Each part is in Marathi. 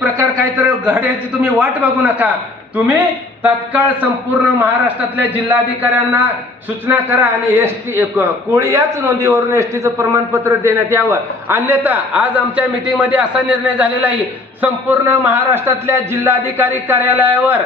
प्रकार काहीतरी घडण्याची तुम्ही वाट बघू नका. तुम्ही तत्काळ संपूर्ण महाराष्ट्रातल्या जिल्हाधिकाऱ्यांना सूचना करा आणि एस टी कोळी याच नोंदीवरून एस टीचं प्रमाणपत्र देण्यात यावं. अन्यथा आज आमच्या मिटिंगमध्ये असा निर्णय झालेला आहे. संपूर्ण महाराष्ट्रातल्या जिल्हाधिकारी कार्यालयावर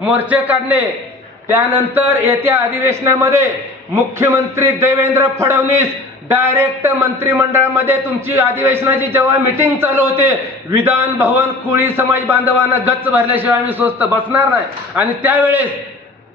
मोर्चे काढणे. त्यानंतर येत्या अधिवेशनामध्ये मुख्यमंत्री देवेंद्र फडणवीस डायरेक्ट मंत्रिमंडळामध्ये तुमची अधिवेशनाची जेव्हा मिटिंग चालू होते विधान भवन कुळी समाज बांधवांना गच्च भरल्याशिवाय आम्ही स्वस्त बसणार नाही. आणि त्यावेळेस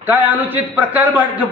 काय अनुचित प्रकार भट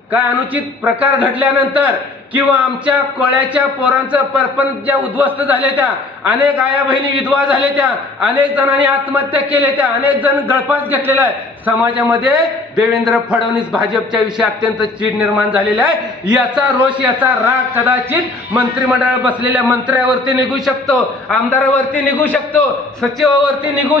काय अनुचित प्रकार घडल्यानंतर किंवा आमच्या कोळ्याच्या पोरांचं परपण ज्या उद्ध्वस्त झाले त्या अनेक आया बहिणी विधवा झाले त्या अनेक जणांनी आत्महत्या केल्या त्या अनेक जण गळफास घेतलेला आहे. समाजामध्ये देवेंद्र फडणवीस भाजपच्या विषयी अत्यंत चीड निर्माण झालेला आहे. याचा रोष याचा राग कदाचित मंत्रिमंडळात बसलेल्या मंत्र्यावरती निघू शकतो आमदारावरती निघू शकतो सचिवावरती निघू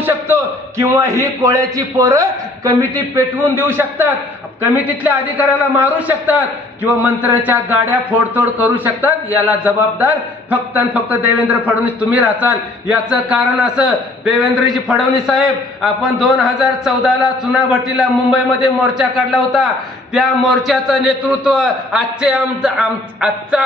शकतो किंवा ही कोळ्याची पोरं कमिटी पेटवून देऊ शकतात कमिटीतल्या अधिकाऱ्याला मारू शकतात किंवा मंत्र्याच्या गाड्या फोडतोड करू शकतात याला जबाबदार फक्त आणि फक्त देवेंद्र फडणवीस तुम्ही राहताल. याचं कारण असं देवेंद्रजी फडणवीस साहेब आपण दोन हजार चौदाला चुनाभट्टीला मुंबईमध्ये मोर्चा काढला होता. त्या मोर्चाचं नेतृत्व आजचे आमचा आम आजचा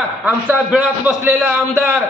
आमचा बिळात बसलेला आमदार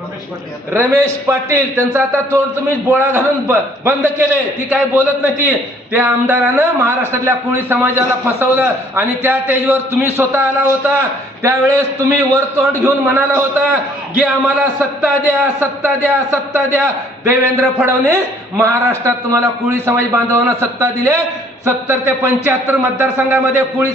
रमेश पाटील. त्यांचा आता तोंड तुम्ही बोळा घालून बंद केले ती काय बोलत नाही ती. त्या आमदारानं महाराष्ट्रातल्या कोळी समाजाला फसवलं आणि त्या स्टेजवर तुम्ही स्वतः आला होता. त्यावेळेस तुम्ही वर तोंड घेऊन म्हणाला होता की आम्हाला सत्ता द्या सत्ता द्या सत्ता द्या. देवेंद्र फडणवीस महाराष्ट्रात तुम्हाला कोळी समाज बांधवांना सत्ता दिले सत्तर ते पंच्याहत्तर मतदारसंघामध्ये कोळी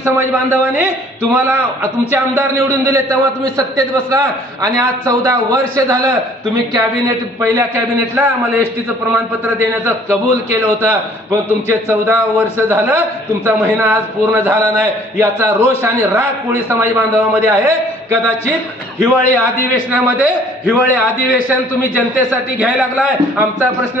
समाज बांधवाने तुम्हाला तुमचे आमदार निवडून दिले तेव्हा तुम्ही सत्तेत बसला. आणि आज चौदा वर्ष झालं तुम्ही कॅबिनेट पहिल्या कॅबिनेटला आम्हाला एस टीचं प्रमाणपत्र देण्याचं कबूल केलं होतं. पण तुमचे चौदा वर्ष झालं तुमचा महिना आज पूर्ण झाला नाही. याचा रोष आणि राग कोळी समाज बांधवामध्ये आहे. कदाचित हिवाळी अधिवेशनामध्ये हिवाळी अधिवेशन तुम्ही जनतेसाठी घ्यायला लागलाय. आमचा प्रश्न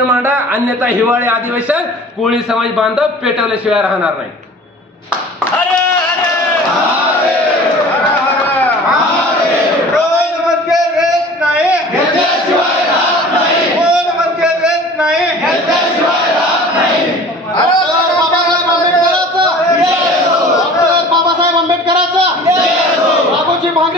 मांडा अन्यथा हिवाळी अधिवेशन कोळी समाज बांधव पेटवल्याशिवाय राहणार नाही.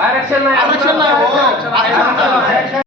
आरक्षण नाही आरक्षण नाही